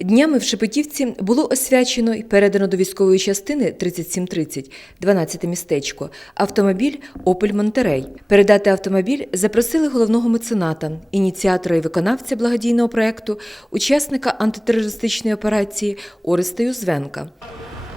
Днями в Шепетівці було освячено і передано до військової частини 3730, 12 містечко, автомобіль «Опель Монтерей». Передати автомобіль запросили головного мецената, ініціатора і виконавця благодійного проекту, учасника антитерористичної операції Ореста Юзвенка.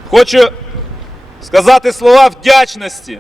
Хочу сказати слова вдячності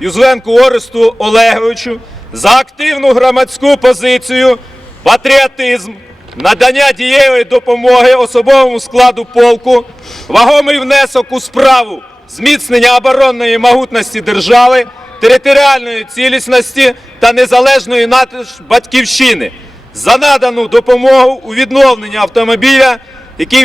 Юзвенку Оресту Олеговичу за активну громадську позицію, патріотизм, надання дієвої допомоги особовому складу полку, вагомий внесок у справу зміцнення оборонної могутності держави, територіальної цілісності та незалежної нашої батьківщини за надану допомогу у відновленні автомобіля, який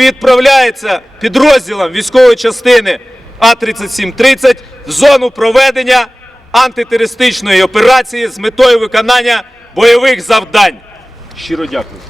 відправляється підрозділом військової частини А3730 в зону проведення антитерористичної операції з метою виконання бойових завдань. Щиро дякую.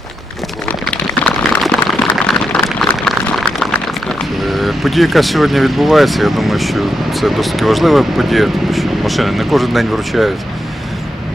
Подія, яка сьогодні відбувається, я думаю, що це досить важлива подія, тому що машини не кожен день вручають.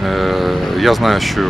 Е, Я знаю, що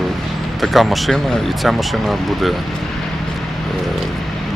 така машина і ця машина буде е,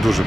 дуже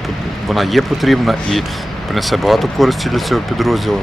вона є потрібна і принесе багато користі для цього підрозділу.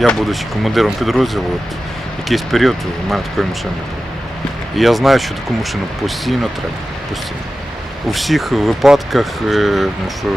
Я, будучи командиром підрозділу, от, якийсь період у мене такої машини. І я знаю, що таку машину постійно треба. Постійно. У всіх випадках, е, ну, що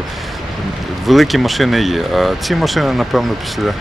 великі машини є. А ці машини, напевно, після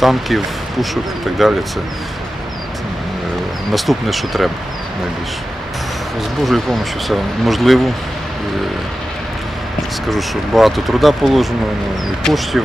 танків, пушок і так далі, це е, наступне, що треба найбільше. З Божою допомогою все можливо. Е, Скажу, що багато труда положено, ну, і коштів.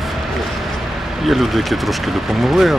Є люди, які трошки допомогли.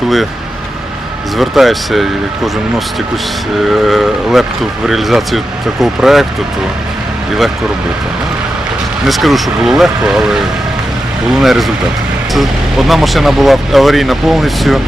Коли звертаєшся і кожен вносить якусь лепту в реалізацію такого проєкту, то і легко робити. Ну, Не скажу, що було легко, але головне результат. Це одна машина була аварійна повністю,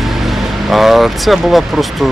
а ця була просто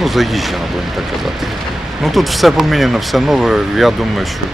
ну, заїжджена, будемо так казати. Ну тут все поміняно, все нове. Я думаю, що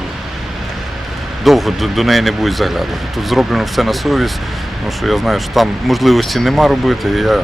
довго до, до неї не будуть заглядати. Тут зроблено все на совість, тому що я знаю, що там можливості нема робити, і я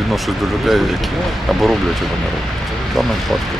відношусь до людей, які або роблять, або не роблять. В даному випадку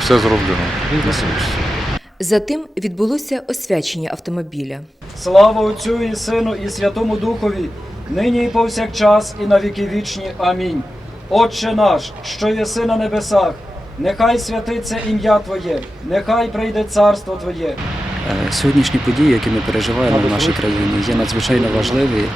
все зроблено на совісті. Затим відбулося освячення автомобіля. Слава Отцю і Сину і Святому Духові, нині і повсякчас, і на віки вічні. Амінь. Отче наш, що єси на небесах, нехай святиться ім'я Твоє, нехай прийде царство Твоє. Е, Сьогоднішні події, які ми переживаємо в нашій країні, є надзвичайно важливі, е,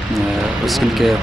оскільки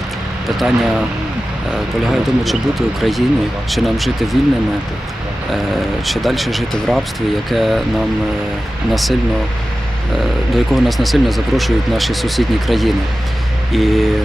питання е, полягає в тому, чи бути Україні, чи нам жити вільними, чи далі жити в рабстві, яке нам е, насильно, е, до якого нас насильно запрошують наші сусідні країни. І е,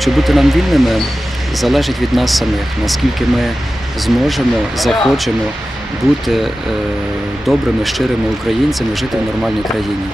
чи бути нам вільними залежить від нас самих, наскільки ми зможемо, захочемо бути е, добрими, щирими українцями, жити в нормальній країні.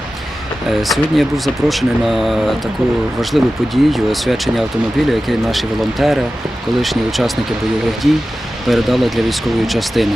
Е, Сьогодні я був запрошений на таку важливу подію освячення автомобіля, який наші волонтери, колишні учасники бойових дій, передали для військової частини.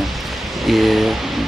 І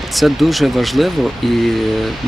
це дуже важливо і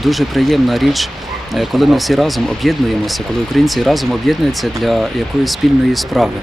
дуже приємна річ, е, коли ми всі разом об'єднуємося, коли українці разом об'єднуються для якоїсь спільної справи.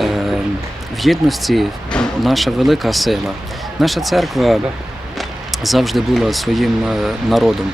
Е, В єдності наша велика сила. Наша церква завжди була своїм народом.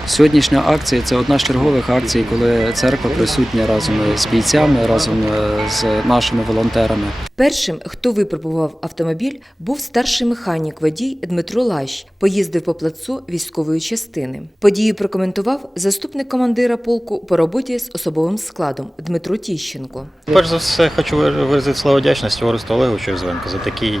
Сьогоднішня акція це одна з чергових акцій, коли церква присутня разом з бійцями, разом е, з нашими волонтерами. Першим, хто випробував автомобіль, був старший механік водій Дмитро Лащ. Поїздив по плацу військової частини. Подію прокоментував заступник командира полку по роботі з особовим складом Дмитро Тіщенко. Перш за все, хочу виразити славу вдячності Оресту Олеговичу Звенко за такий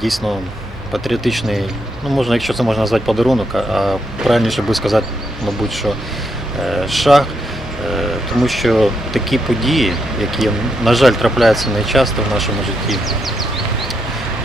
дійсно патріотичний, ну можна, якщо це можна назвати подарунок, а- правильніше би сказати, мабуть, що е, шаг, Е, тому що такі події, які, на жаль, трапляються найчасто в нашому житті,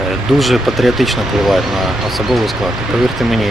е, дуже патріотично впливають на особовий склад. І повірте мені,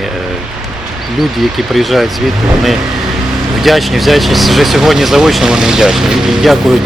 люди, які приїжджають звідти, вони вдячні, вдячні вже сьогодні заочно вони вдячні. І дякують,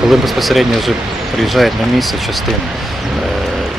коли безпосередньо вже приїжджають на місце частини.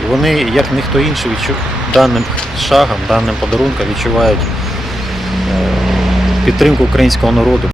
Вони, як ніхто інший, відчу... даним шагом, даним подарунком відчувають е, підтримку українського народу.